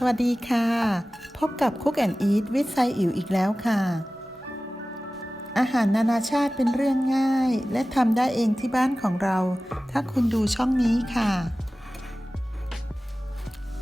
สวัสดีค่ะ พบกับ Cook and Eat วิทไซอิ๋วอีกแล้วค่ะ อาหารนานาชาติเป็นเรื่องง่าย และทำได้เองที่บ้านของเรา ถ้าคุณดูช่องนี้ค่ะ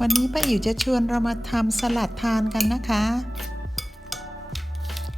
วันนี้ป้าอิ๋วจะชวนเรามาทำสลัดทานกันนะคะ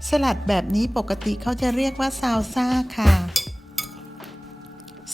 สลัดแบบนี้ปกติเขาจะเรียกว่าซาวซ่าค่ะ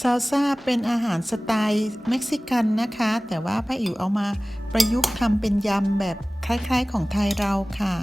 ซาซ่าเป็นอาหารสไตล์เม็กซิกันนะคะ แต่ว่าป้าอิ๋วเอามาประยุกต์ทำเป็นยำแบบคล้ายๆของไทยเราค่ะ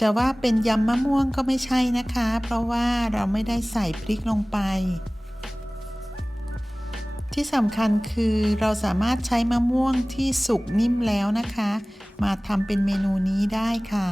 จะว่าเป็นยำมะม่วงก็ไม่ใช่นะคะ เพราะว่าเราไม่ได้ใส่พริกลงไป ที่สำคัญคือเราสามารถใช้มะม่วงที่สุกนิ่มแล้วนะคะ มาทำเป็นเมนูนี้ได้ค่ะ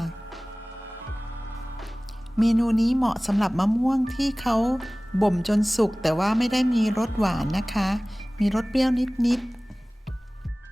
เมนูนี้เหมาะสำหรับมะม่วงที่เขา บ่มจนสุกแต่ว่าไม่ได้มีรสหวานนะคะ มีรสเปรี้ยวนิด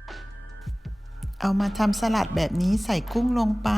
ๆ เอามาทำสลัดแบบนี้ใส่กุ้งลงไป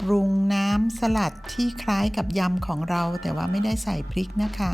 ปรุงน้ำสลัดที่คล้ายกับยำของเรา แต่ว่าไม่ได้ใส่พริกนะคะ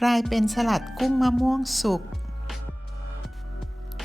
กลายเป็นสลัดกุ้งมะม่วงสุก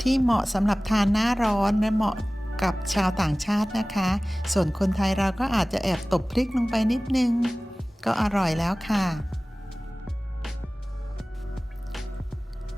ที่เหมาะสำหรับทานหน้าร้อนและเหมาะกับชาวต่างชาตินะคะ ส่วนคนไทยเราก็อาจจะแอบตบพริกลงไปนิดนึง ก็อร่อยแล้วค่ะ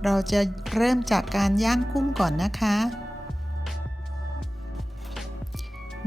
เราจะเริ่มจากการย่างกุ้งก่อนนะคะ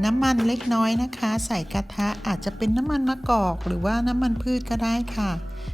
น้ำมันเล็กน้อยนะคะ ใส่กระทะอาจจะเป็นน้ำมันมะกอก หรือว่าน้ำมันพืชก็ได้ค่ะ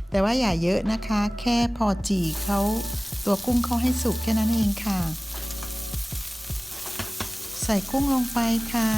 แต่ว่าอย่าเยอะนะคะ แค่พอจีเขาตัวกุ้งเขาให้สุกแค่นั้นเองค่ะ ใส่กุ้งลงไปค่ะ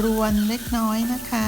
รวนเล็กน้อยนะคะ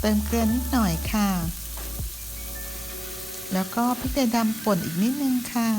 เติมเกลือนิดหน่อยค่ะ แล้วก็พริกไทยดำป่นอีกนิดนึงค่ะ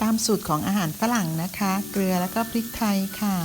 ตามสูตรของอาหารฝรั่งนะคะ เกลือแล้วก็พริกไทยค่ะ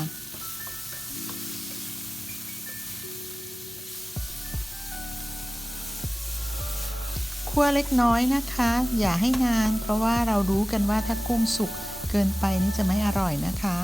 คั่วเล็กน้อยนะคะ อย่าให้นาน เพราะว่าเรารู้กันว่าถ้ากุ้งสุกเกินไปนี่จะไม่อร่อยนะคะ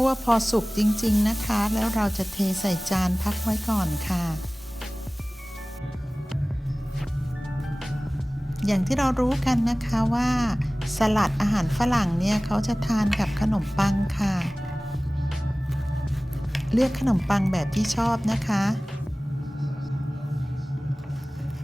คั่วพอสุกจริง ๆ นะคะ แล้วเราจะเทใส่จานพักไว้ก่อนค่ะ อย่างที่เรารู้กันนะคะว่าสลัดอาหารฝรั่งเนี่ยเขาจะทานกับขนมปังค่ะ เลือกขนมปังแบบที่ชอบนะคะ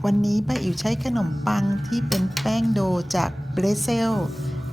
วันนี้ป้าอิ๋วใช้ขนมปังที่เป็นแป้งโดจากเบรเซล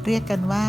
เรียกกันว่า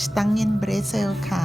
สตังเยนเบรเซลค่ะ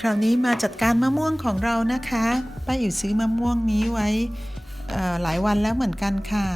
คราวนี้มาจัดการมะม่วงของเรานะคะป้าอิ๋วซื้อมะม่วงนี้ไว้หลายวันแล้วเหมือนกันค่ะ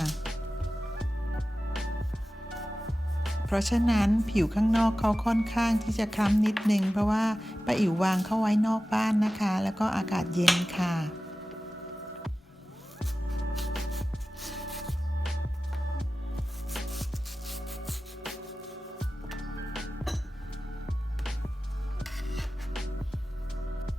เพราะฉะนั้นผิวข้างนอกเขาค่อนข้างที่จะคล้ำนิดนึง เพราะว่าป้าอิ๋ววางเข้าไว้นอกบ้านนะคะ แล้วก็อากาศเย็นค่ะ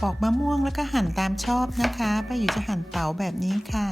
ปอกมะม่วงแล้วก็หั่นตามชอบนะคะป้าอยู่จะหั่นเต๋าแบบนี้ค่ะ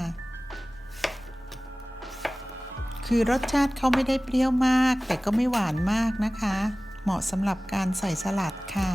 คือรสชาติเขาไม่ได้เปรี้ยวมาก แต่ก็ไม่หวานมากนะคะ เหมาะสำหรับการใส่สลัดค่ะ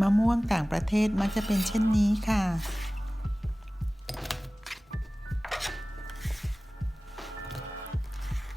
มะม่วงต่างประเทศมักจะเป็นเช่นนี้ค่ะ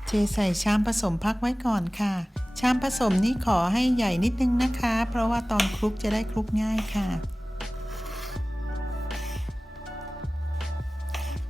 เทใส่ชามผสมพักไว้ก่อนค่ะ ชามผสมนี้ขอให้ใหญ่นิดนึงนะคะ เพราะว่าตอนคลุกจะได้คลุกง่ายค่ะ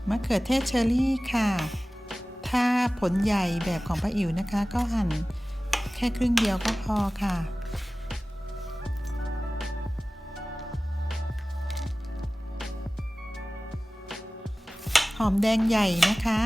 มะเขือเทศเชอรี่ค่ะ ถ้าผลใหญ่แบบของป้าอิ๋วนะคะ ก็หั่นแค่ครึ่งเดียวก็พอค่ะ หอมแดงใหญ่นะคะ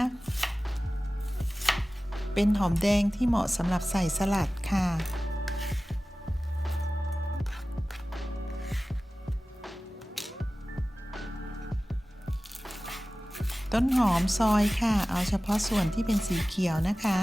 เป็นหอมแดงที่เหมาะสำหรับใส่สลัดค่ะ ต้นหอมซอยค่ะ เอาเฉพาะส่วนที่เป็นสีเขียวนะคะ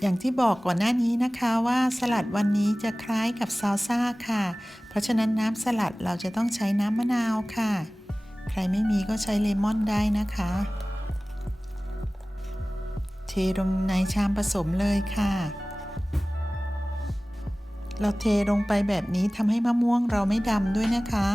อย่างที่บอกก่อนหน้านี้นะคะว่าสลัดวันนี้จะคล้ายกับซาลซ่าค่ะ เพราะฉะนั้นน้ำสลัดเราจะต้องใช้น้ำมะนาวค่ะ ใครไม่มีก็ใช้เลมอนได้นะคะ เทลงในชามผสมเลยค่ะ เราเทลงไปแบบนี้ทำให้มะม่วงเราไม่ดำด้วยนะคะ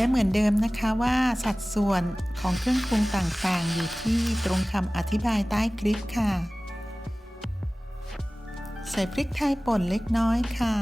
และเหมือนเดิมนะคะว่าสัดส่วนของเครื่องปรุงต่างๆ อยู่ที่ตรงคำอธิบายใต้คลิปค่ะ ใส่พริกไทยป่นเล็กน้อยค่ะ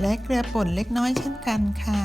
และเกลือป่นเล็กน้อยเช่นกันค่ะ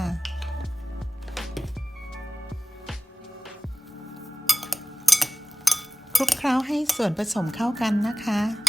คลุกเคล้าให้ส่วนผสมเข้ากันนะคะ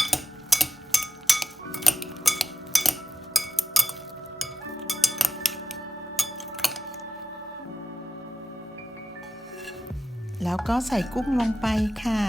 แล้วก็ใส่กุ้งลงไปค่ะ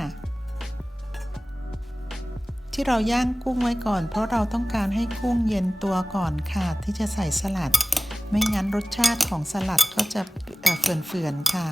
ที่เราย่างกุ้งไว้ก่อน เพราะเราต้องการให้กุ้งเย็นตัวก่อนค่ะ ที่จะใส่สลัด ไม่งั้นรสชาติของสลัดก็จะเฟื่อนๆค่ะ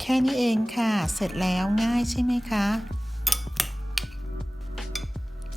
แค่นี้เองค่ะ เสร็จแล้วง่ายใช่ไหมคะ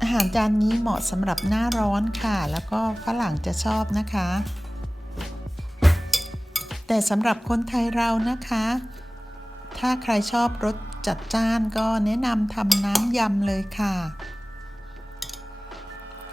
อาหารจานนี้เหมาะสำหรับหน้าร้อนค่ะ แล้วก็ฝรั่งจะชอบนะคะ แต่สำหรับคนไทยเรานะคะ ถ้าใครชอบรสจัดจ้านก็แนะนำทำน้ำยำเลยค่ะ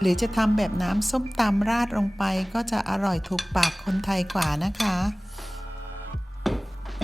หรือจะทำแบบน้ำส้มตำราดลงไปก็จะอร่อยถูกปากคนไทยกว่านะคะ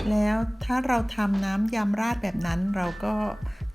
แล้วถ้าเราทำน้ำยำราดแบบนั้นเราก็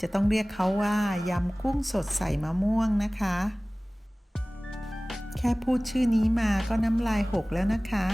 จะต้องเรียกเขาว่ายำกุ้งสดใส่มะม่วงนะคะ แค่พูดชื่อนี้มาก็น้ำลายหกแล้วนะคะ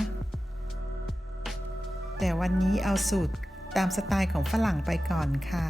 แต่วันนี้เอาสูตรตามสไตล์ของฝรั่งไปก่อนค่ะ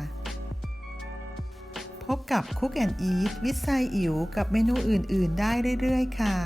พบกับ Cook and Eat วิสัยอิ๋วกับเมนูอื่น ๆ ได้เรื่อย ๆ ค่ะ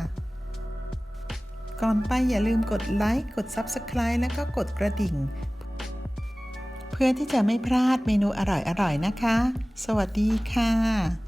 ก่อนไปอย่าลืมกดไลค์ กด Subscribe แล้วก็กดกระดิ่ง เพื่อที่จะไม่พลาดเมนูอร่อยๆนะคะ สวัสดีค่ะ